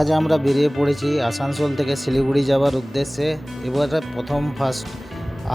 আজ আমরা বেরিয়ে পড়েছি আসানসোল থেকে শিলিগুড়ি যাওয়ার উদ্দেশ্যে। এবারে প্রথম ফার্স্ট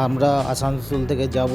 আমরা আসানসোল থেকে যাব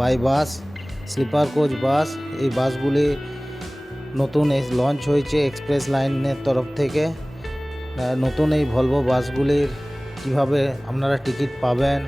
by bus sleeper coach bus এই বাসগুলি নতুন লঞ্চ হয়েছে এক্সপ্রেস লাইনের তরফ থেকে। নতুন এই ভলভো বাসগুলির কীভাবে আপনারা টিকিট পাবেন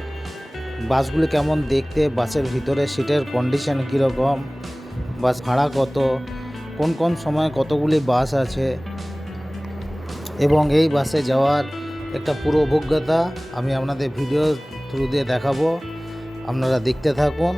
বাসগুলি কেমন দেখতে বাসের ভিতরে সিটের কন্ডিশন কীরকম বাস ভাড়া কত, কোন কোন সময় কতগুলি বাস আছে এবং এই বাসে যাওয়ার একটা পুরো অভিজ্ঞতা আমি আপনাদের ভিডিও থ্রু দিয়ে দেখাবো। আপনারা দেখতে থাকুন।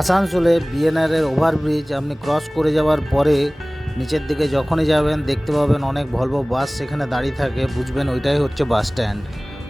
আসানসোলে বিএনআরের ওভারব্রিজ আপনি ক্রস করে যাওয়ার পরে নিচের দিকে যখনই যাবেন, দেখতে পাবেন অনেক ভলভো বাস সেখানে দাঁড়িয়ে থাকে। বুঝবেন ওইটাই হচ্ছে বাস স্ট্যান্ড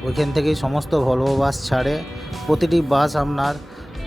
ওইখান থেকেই সমস্ত ভলভো বাস ছাড়ে। প্রতিটি বাস আপনার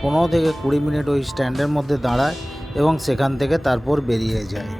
পনেরো থেকে কুড়ি মিনিট ওই স্ট্যান্ডের মধ্যে দাঁড়ায় এবং সেখান থেকে তারপর বেরিয়ে যায়।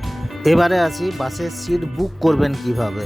এবারে আসি বাসের সিট বুক করবেন কীভাবে?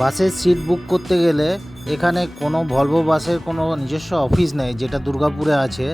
বাসের সিট বুক করতে গেলে এখানে কোনো ভলভো বাসের কোনো নিজস্ব অফিস নেই, যেটা দুর্গাপুরে আছে।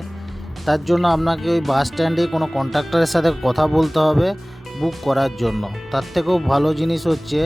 তার জন্য আপনাকে ওই বাস স্ট্যান্ডে কোনো কন্ট্রাক্টরের সাথে কথা বলতে হবে বুক করার জন্য। তার থেকেও ভালো জিনিস হচ্ছে,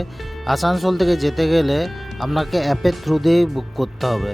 আসানসোল থেকে যেতে গেলে আপনাকে অ্যাপের থ্রু দিয়েই বুক করতে হবে।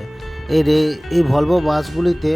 এই এই ভলভো বাসগুলিতে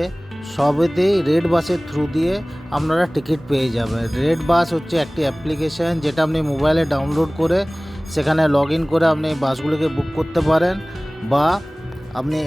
সবেতেই রেড বাসের থ্রু দিয়ে আপনারা টিকিট পেয়ে যাবেন। রেড বাস হচ্ছে একটি অ্যাপ্লিকেশন যেটা আপনি মোবাইলে ডাউনলোড করে সেখানে লগ ইন করে আপনি বাসগুলিকে বুক করতে পারেন বা আপনি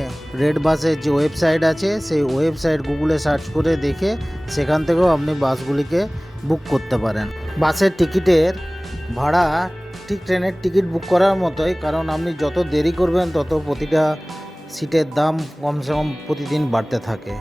রেড বাসের যে ওয়েবসাইট আছে সেই ওয়েবসাইট গুগলে সার্চ করে দেখে সেখান থেকেও আপনি বাসগুলিকে বুক করতে পারেন। বাসের টিকিটের ভাড়া ঠিক ট্রেনের টিকিট বুক করার মতোই কারণ আপনি যত দেরি করবেন তত প্রতিটা সিটের দাম কমসে কম প্রতিদিন বাড়তে থাকে।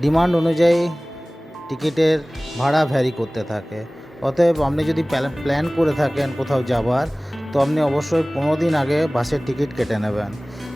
ডিমান্ড অনুযায়ী টিকিটের ভাড়া ভ্যারি করতে থাকে। অতএব আপনি যদি প্ল্যান- করে থাকেন কোথাও যাবার, তো আপনি অবশ্যই পনেরো দিন আগে বাসের টিকিট কেটে নেবেন।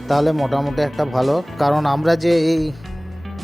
তাহলে মোটামুটি একটা ভালো। কারণ আমরা যে এই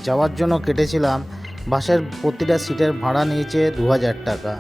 যাওয়ার জন্য কেটেছিলাম, বাসের প্রতিটা সিটের ভাড়া নিয়েছে দু হাজার টাকা।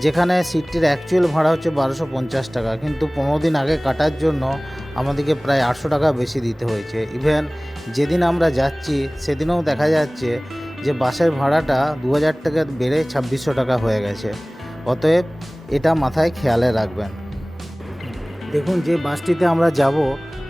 যেখানে সিটটির অ্যাকচুয়াল ভাড়া হচ্ছে বারোশো পঞ্চাশ টাকা। কিন্তু পনেরো দিন আগে কাটার জন্য আমাদেরকে প্রায় আটশো টাকা বেশি দিতে হয়েছে। ইভেন যেদিন আমরা যাচ্ছি, সেদিনেও দেখা যাচ্ছে যে বাসের ভাড়াটা দু হাজার টাকা বেড়ে ছাব্বিশশো টাকা হয়ে গেছে। অতএব এটা মাথায় খেয়ালে রাখবেন। দেখুন, যে বাসটিতে আমরা যাব,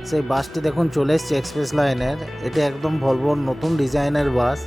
সেই বাসটি দেখুন চলে এসছে এক্সপ্রেস লাইনের। এটা একদম ভলভোর নতুন ডিজাইনের বাস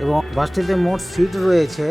এবং বাসটিতে মোট সিট রয়েছে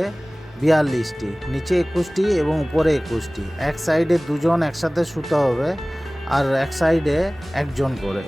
বিয়াল্লিশটি, নিচে একুশটি এবং উপরে একুশটি। এক সাইডে দুজন একসাথে শুতে হবে। আর এক সাইডে একজন করে।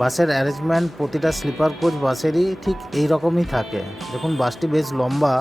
বাসের অ্যারেঞ্জমেন্ট প্রতিটা স্লিপার কোচ বাসেরই ঠিক এই রকমই থাকে। দেখুন, বাসটি বেশ লম্বা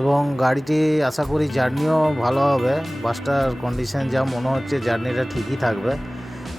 এবং গাড়িটি আশা করি জার্নিও ভালো হবে। বাসটার কন্ডিশন যা মনে হচ্ছে জার্নিটা ঠিকই থাকবে।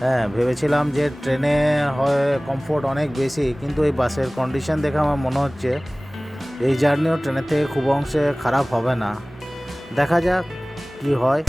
হ্যাঁ ভেবেছিলাম যে ট্রেনে হয় কমফোর্ট অনেক বেশি, কিন্তু এই বাসের কন্ডিশন দেখে আমার মনে হচ্ছে এই জার্নিও ট্রেনের থেকে খুব অংশে খারাপ হবে না। দেখা যাক কি হয়।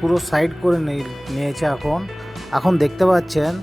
পুরো সাইড করে নিয়ে- নিয়েছে এখন। এখন দেখতে পাচ্ছেন,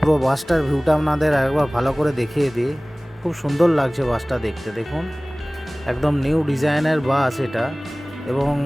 পুরো বাসটার ভিউটা আপনাদের একবার ভালো করে দেখিয়ে দিই। খুব সুন্দর লাগছে বাসটা দেখতে, দেখুন। একদম নিউ ডিজাইনের বাস এটা। এবং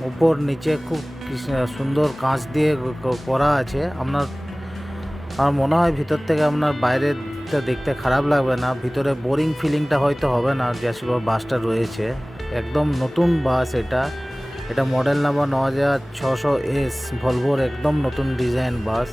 উপর, নিচে খুব সুন্দর কাঁচ দিয়ে করা আছে। আপনার, আমার মনে হয় ভিতর থেকে আপনার বাইরেটা দেখতে খারাপ লাগবে না। ভিতরে বোরিং ফিলিংটা হয়তো হবে না যেসব বাসটা রয়েছে। একদম নতুন বাস এটা। এটা মডেল নাম্বার ন হাজার ছশো এস ভলভোর একদম নতুন ডিজাইন বাস।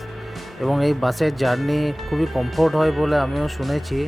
এবং এই বাসের জার্নি খুবই কমফোর্ট হয় বলে আমিও শুনেছি।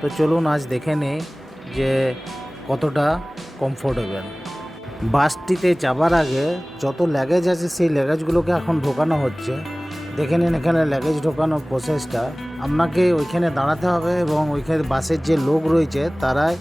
তো চলুন আজ দেখে নিই যে কতটা কমফোর্টেবল। বাসটিতে যাবার আগে যত ল্যাগেজ আছে সেই ল্যাগেজগুলোকে এখন ঢোকানো হচ্ছে। দেখে নিন এখানে ল্যাগেজ ঢোকানোর প্রসেসটা আপনাকে ওইখানে দাঁড়াতে হবে এবং ওইখানে বাসের যে লোক রয়েছে, তারাই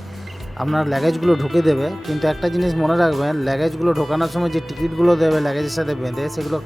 আপনার ল্যাগেজগুলো ঢুকে দেবে। কিন্তু একটা জিনিস মনে রাখবেন ল্যাগেজগুলো ঢোকানোর সময় যে টিকিটগুলো দেবে ল্যাগেজের সাথে বেঁধে, সেগুলো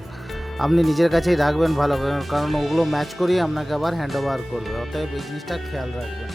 আপনি নিজের কাছেই রাখবেন ভালো করে, কারণ ওগুলো ম্যাচ করিয়ে আপনাকে আবার হ্যান্ড ওভার করবে। অতএব এই জিনিসটা খেয়াল রাখবেন।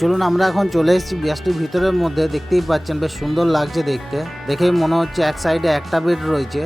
চলুন, আমরা এখন চলে এসেছি বাসটির ভিতরের মধ্যে। দেখতেই পাচ্ছেন, বেশ সুন্দর লাগছে দেখতে। দেখেই মনে হচ্ছে এক সাইডে একটা বেড রয়েছে,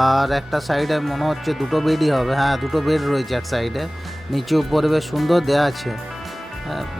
আর একটা সাইডে মনে হচ্ছে দুটো বেডই হবে। হ্যাঁ দুটো বেড রয়েছে এক সাইডে নিচে উপরে বেশ সুন্দর দেওয়া আছে।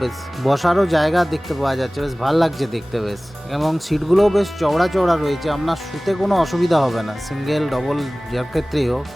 বেশ। বসারও জায়গা দেখতে পাওয়া যাচ্ছে, বেশ ভালো লাগছে দেখতে, বেশ। এবং সিটগুলোও বেশ চওড়া চওড়া রয়েছে, আপনার শুতে কোনো অসুবিধা হবে না। সিঙ্গেল, ডবল, যার ক্ষেত্রেই হোক,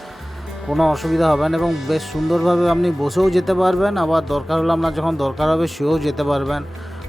কোনো অসুবিধা হবে না এবং বেশ সুন্দরভাবে আপনি বসেও যেতে পারবেন। আবার দরকার হলে আপনার যখন দরকার হবে, শুয়েও যেতে পারবেন।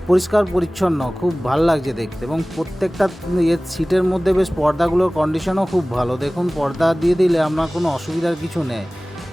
পরিষ্কার, পরিচ্ছন্ন, খুব ভালো লাগছে দেখতে এবং প্রত্যেকটা ইয়ে সিটের মধ্যে বেশ পর্দাগুলোর কন্ডিশনও খুব ভালো। দেখুন, পর্দা দিয়ে দিলে আপনার কোনো অসুবিধার কিছু নেই।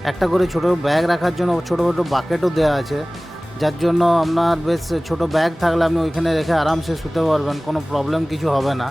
একটা করে ছোটো ব্যাগ রাখার জন্য ছোটো ছোটো বাকেটও দেওয়া আছে। যার জন্য আপনার বেশ ছোট ব্যাগ থাকলে আপনি ওইখানে রেখে আরামসে শুতে পারবেন, কোনো প্রবলেম কিছু হবে না।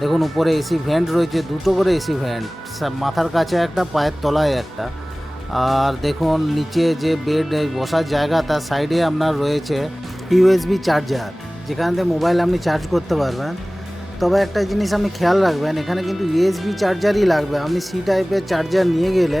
দেখুন, উপরে এসি ভেন্ট রয়েছে, দুটো করে এসি ভেন্ট মাথার কাছে একটা, পায়ের তলায় একটা। আর দেখুন, নিচে যে বেড বসার জায়গা, তার সাইডে আপনার রয়েছে ইউএসবি চার্জার যেখান থেকে মোবাইল আপনি চার্জ করতে পারবেন। তবে একটা জিনিস আপনি খেয়াল রাখবেন, এখানে কিন্তু ইউএসবি চার্জারই লাগবে। আপনি সি টাইপের চার্জার নিয়ে গেলে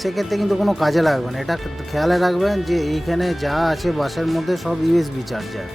সেক্ষেত্রে কিন্তু কোনো কাজে লাগবে না। এটা খেয়ালে রাখবেন যে এইখানে যা আছে বাসের মধ্যে সব ইউএসবি চার্জার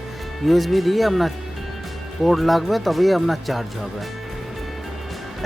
ইউএসবি দিয়ে আপনার পোর্ট লাগবে, তবেই আপনার চার্জ হবে।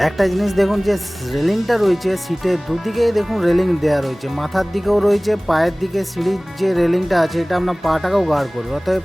একটা জিনিস দেখুন যে রেলিংটা রয়েছে, সিটের দুদিকেই দেখুন রেলিং দেওয়া রয়েছে। মাথার দিকেও রয়েছে, পায়ের দিকে সিঁড়ির যে রেলিংটা আছে, এটা আপনার পাটাকেও গার্ড করবে। অতএব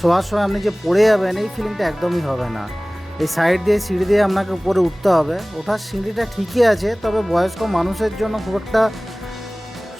শোয়ার সময় আপনি যে পড়ে যাবেন, এই ফিলিংটা একদমই হবে না। এই সাইড দিয়ে সিঁড়ি দিয়ে আপনাকে উপরে উঠতে হবে। ওঠার সিঁড়িটা ঠিকই আছে তবে বয়স্ক মানুষের জন্য খুব একটা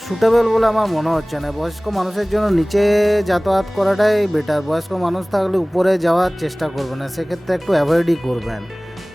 সুটেবল বলে আমার মনে হচ্ছে না। বয়স্ক মানুষের জন্য নিচে যাতায়াত করাটাই বেটার বয়স্ক মানুষ থাকলে উপরে যাওয়ার চেষ্টা করবেন না সেক্ষেত্রে একটু অ্যাভয়েডই করবেন।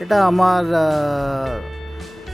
এটা আমার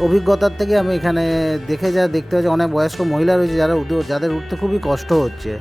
অভিজ্ঞতার থেকে আমি এখানে দেখে যা দেখতে পাচ্ছি অনেক বয়স্ক মহিলা রয়েছে যারা যাদের উঠতে খুবই কষ্ট হচ্ছে।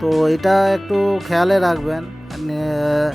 তো এটা একটু খেয়ালে রাখবেন। আহ,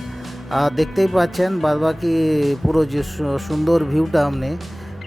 আর দেখতেই পাচ্ছেন বাদবাকি পুরো যে সুন্দর ভিউটা আপনি।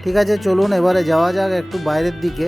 ঠিক আছে, চলুন এবারে যাওয়া যাক একটু বাইরের দিকে।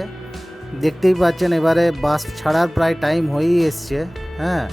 দেখতেই পাচ্ছেন এবারে বাস ছাড়ার প্রায় টাইম হয়েই এসছে হ্যাঁ।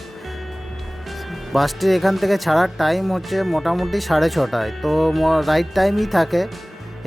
বাসটি এখান থেকে ছাড়ার টাইম হচ্ছে মোটামুটি সাড়ে ছটায়। তো রাইট টাইমই থাকে।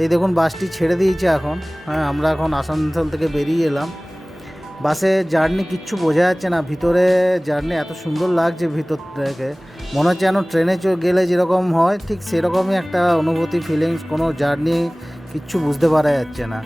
এই দেখুন, বাসটি ছেড়ে দিয়েছে এখন হ্যাঁ আমরা এখন আসানসোল থেকে বেরিয়ে এলাম। বাসে জার্নি কিচ্ছু বোঝা যাচ্ছে না, ভিতরে জার্নি এত সুন্দর লাগছে ভিতর থেকে। মনে হচ্ছে যেন ট্রেনে গেলে যেরকম হয়, ঠিক সেরকমই একটা অনুভূতি ফিলিংস কোনো জার্নি কিচ্ছু বুঝতে পারা যাচ্ছে না।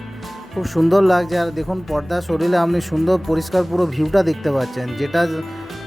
খুব সুন্দর লাগছে, আর দেখুন পর্দা সরিলে আপনি সুন্দর পরিষ্কার পুরো ভিউটা দেখতে পাচ্ছেন, যেটা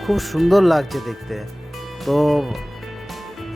খুব সুন্দর লাগছে দেখতে। তো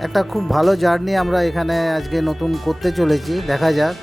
একটা খুব ভালো জার্নি আমরা এখানে আজকে নতুন করতে চলেছি, দেখা যাক।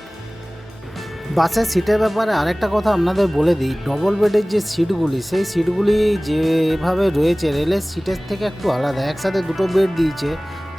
বাসের সিটের ব্যাপারে আরেকটা কথা আপনাদের বলে দিই। ডবল বেডের যে সিটগুলি, সেই সিটগুলি যেভাবে রয়েছে রেলের সিটের থেকে একটু আলাদা। একসাথে দুটো বেড দিয়েছে।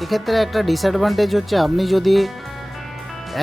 এক্ষেত্রে একটা ডিসঅ্যাডভান্টেজ হচ্ছে, আপনি যদি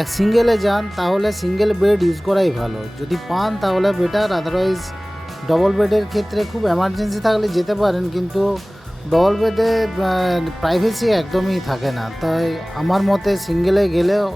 এক সিঙ্গেলে যান, তাহলে সিঙ্গেল বেড ইউজ করাই ভালো। যদি পান, তাহলে বেটার আদারওয়াইজ ডবল বেডের ক্ষেত্রে খুব এমার্জেন্সি থাকলে যেতে পারেন, কিন্তু ডবল বেডে প্রাইভেসি একদমই থাকে না। তাই আমার মতে সিঙ্গেলে গেলেও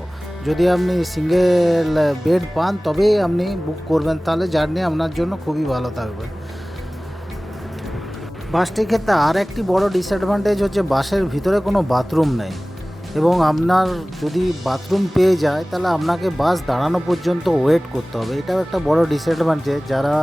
যদি আপনি সিঙ্গেল বেড পান, তবেই আপনি বুক করবেন। তাহলে জার্নি আপনার জন্য খুবই ভালো থাকবে। বাসটির ক্ষেত্রে আর একটি বড় ডিসঅ্যাডভান্টেজ হচ্ছে বাসের ভিতরে কোনো বাথরুম নেই। এবং আপনার যদি বাথরুম পেয়ে যায়, তাহলে আপনাকে বাস দাঁড়ানো পর্যন্ত ওয়েট করতে হবে। এটাও একটা বড় ডিসঅ্যাডভান্টেজ যারা,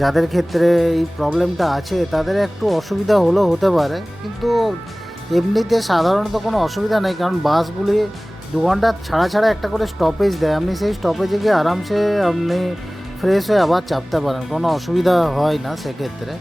যাদের ক্ষেত্রে এই প্রবলেমটা আছে, তাদের একটু অসুবিধা হলেও হতে পারে। কিন্তু এমনিতে সাধারণত কোনো অসুবিধা নেই, কারণ বাসগুলি দু ঘণ্টা ছাড়া ছাড়া একটা করে স্টপেজ দেয়। আপনি সেই স্টপেজে গিয়ে আরামসে আপনি ফ্রেশ হয়ে আবার চাপতে পারেন। কোনো অসুবিধা হয় না সেক্ষেত্রে।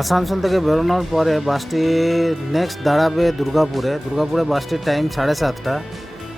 আসানসোল থেকে বেরোনোর পরে বাসটি নেক্সট দাঁড়াবে দুর্গাপুরে। দুর্গাপুরে বাসটির টাইম সাড়ে সাতটা।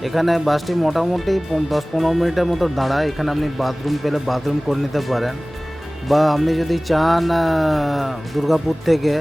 এখানে বাসটি মোটামুটি দশ পনেরো মিনিটের মতো দাঁড়ায়। এখানে আপনি বাথরুম পেলে বাথরুম করে নিতে পারেন। বা আপনি যদি চান দুর্গাপুর থেকে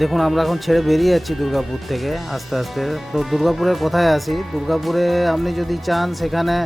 দেখুন, আমরা এখন ছেড়ে বেরিয়ে যাচ্ছি দুর্গাপুর থেকে আস্তে আস্তে। তো দুর্গাপুরে কোথায় আসি দুর্গাপুরে আপনি যদি চান, সেখানে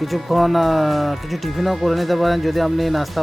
কিছুক্ষণ কিছু টিফিনও করে নিতে পারেন। যদি আপনি নাস্তা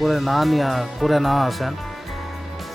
করে না নিয়ে, করে না আসেন,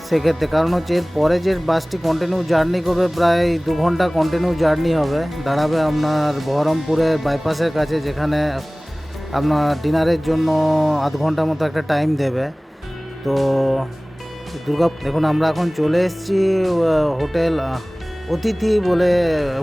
সেক্ষেত্রে। কারণ হচ্ছে, এর পরে যে বাসটি কন্টিনিউ জার্নি করবে, প্রায় দু ঘণ্টা কন্টিনিউ জার্নি হবে। দাঁড়াবে আপনার বহরমপুরের বাইপাসের কাছে, যেখানে আপনার ডিনারের জন্য আধ ঘণ্টা মতো একটা টাইম দেবে। তো দুর্গা দেখুন আমরা এখন চলে এসেছি হোটেল অতিথি বলে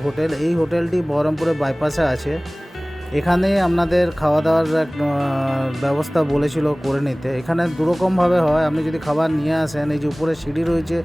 হোটেল। এই হোটেলটি বহরমপুরের বাইপাসে আছে। এখানে আপনাদের খাওয়া দাওয়ার এক, ব্যবস্থা বলেছিল করে নিতে। এখানে দুরকমভাবে হয় আপনি যদি খাবার নিয়ে আসেন এই যে উপরে সিঁড়ি রয়েছে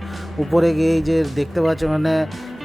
উপরে গিয়ে যে দেখতে পাচ্ছেন ওখানে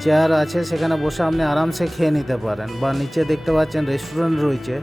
চেয়ার আছে সেখানে বসে আপনি আরামসে খেয়ে নিতে পারেন। বা নিচে দেখতে পাচ্ছেন রেস্টুরেন্ট রয়েছে।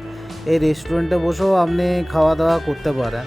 এই রেস্টুরেন্টে বসেও আপনি খাওয়া দাওয়া করতে পারেন।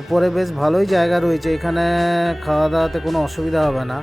উপরে বেশ ভালোই জায়গা রয়েছে, এখানে খাওয়া দাওয়াতে কোনো অসুবিধা হবে না।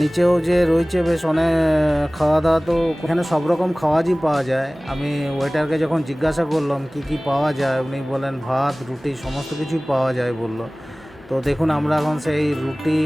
নিচেও যে রয়েছে বেশ অনেক খাওয়া দাওয়া তো এখানে সব রকম খাওয়াজই পাওয়া যায়। আমি ওয়েটারকে যখন জিজ্ঞাসা করলাম, কি কি পাওয়া যায়? উনি বলেন, ভাত, রুটি, সমস্ত কিছুই পাওয়া যায়, বলল। তো দেখুন, আমরা এখন সেই রুটি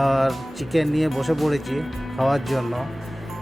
আর চিকেন নিয়ে বসে পড়েছি খাওয়ার জন্য।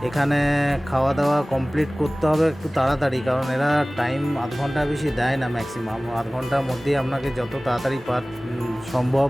এখানে খাওয়া দাওয়া কমপ্লিট করতে হবে একটু তাড়াতাড়ি, কারণ এরা টাইম আধ ঘণ্টা বেশি দেয় না ম্যাক্সিমাম আধ ঘণ্টার মধ্যেই আপনাকে যত তাড়াতাড়ি পার সম্ভব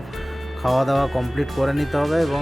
খাওয়া দাওয়া কমপ্লিট করে নিতে হবে এবং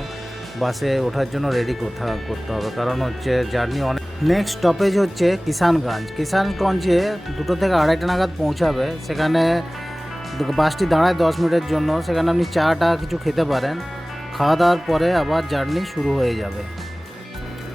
বাসে ওঠার জন্য রেডি করতে করতে হবে। কারণ হচ্ছে জার্নি অনেক নেক্সট স্টপেজ হচ্ছে কিষানগঞ্জ। কিষানগঞ্জে দুটো থেকে আড়াইটা নাগাদ পৌঁছাবে। সেখানে বাসটি দাঁড়ায় দশ মিনিটের জন্য। সেখানে আপনি চাটা কিছু খেতে পারেন। খাওয়া দাওয়ার পরে আবার জার্নি শুরু হয়ে যাবে।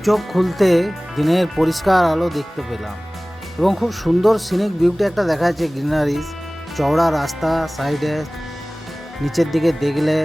চোখ খুলতে দিনের পরিষ্কার আলো দেখতে পেলাম এবং খুব সুন্দর সিনিক বিউটি একটা দেখা যাচ্ছে গ্রিনারিজ চওড়া রাস্তা সাইডে নিচের দিকে দেখলে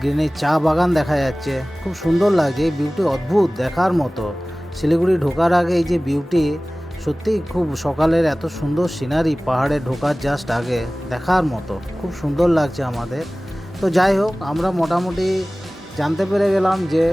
গ্রিনের চা বাগান দেখা যাচ্ছে। খুব সুন্দর লাগছে এই বিউটি অদ্ভুত দেখার মতো। শিলিগুড়ি ঢোকার আগে এই যে বিউটি সত্যিই খুব সকালের এত সুন্দর সিনারি পাহাড়ে ঢোকার জাস্ট আগে দেখার মতো। খুব সুন্দর লাগছে আমাদের। তো যাই হোক, আমরা মোটামুটি জানতে পেরে গেলাম যে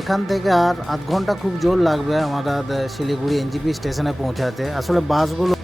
এখান থেকে আর আধ ঘণ্টা খুব জোর লাগবে আমাদের শিলিগুড়ি এনজিপি স্টেশনে পৌঁছাতে। আসলে বাসগুলো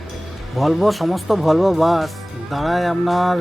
ভলভো সমস্ত ভলভো বাস দাঁড়ায় আপনার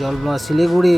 জল, শিলিগুড়ি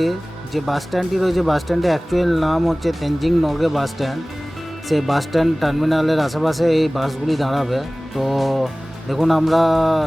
যে বাস স্ট্যান্ডটি রয়েছে, বাস স্ট্যান্ডের অ্যাকচুয়াল নাম হচ্ছে তেনজিং নর্গে বাস স্ট্যান্ড সেই বাস স্ট্যান্ড টার্মিনালের আশেপাশে এই বাসগুলি দাঁড়াবে। তো দেখুন আমরা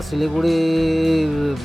শিলিগুড়ি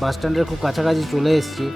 বাস স্ট্যান্ডের খুব কাছাকাছি চলে এসেছি।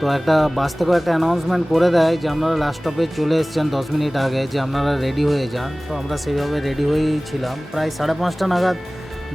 তো একটা বাস থেকেও একটা অ্যানাউন্সমেন্ট করে দেয় যে আপনারা লাস্ট স্টপে চলে এসেছেন দশ মিনিট আগে যে আপনারা রেডি হয়ে যান। তো আমরা সেইভাবে রেডি হয়েই ছিলাম। প্রায় সাড়ে পাঁচটা নাগাদ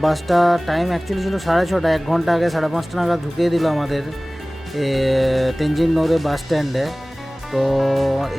বাসটা টাইম অ্যাকচুয়ালি ছিল সাড়ে ছটা এক ঘণ্টা আগে সাড়ে পাঁচটা নাগাদ ঢুকিয়ে দিল আমাদের এ, তেনজিং নগরে বাস স্ট্যান্ডে তো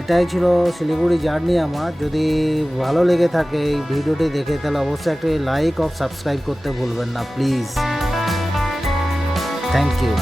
এটাই ছিল শিলিগুড়ি জার্নি আমার। যদি ভালো লেগে থাকে এই ভিডিওটি দেখে তাহলে অবশ্যই একটা লাইক অফ সাবস্ক্রাইব করতে ভুলবেন না প্লিজ থ্যাংক ইউ